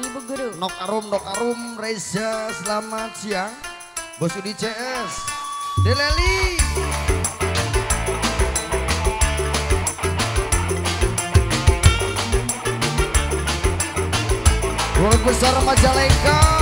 Ibu Guru. Nok Arum, Nok Arum, Reza, selamat siang. Bos Udi CS, Deleli. Guru Besar Majalengka.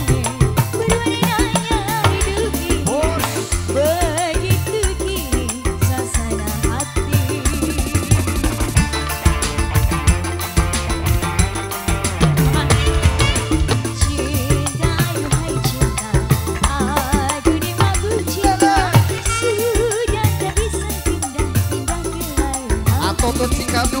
motosikadu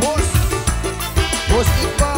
bos bos iqbal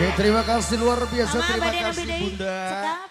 Oke, terima kasih luar biasa. Terima kasih Bunda.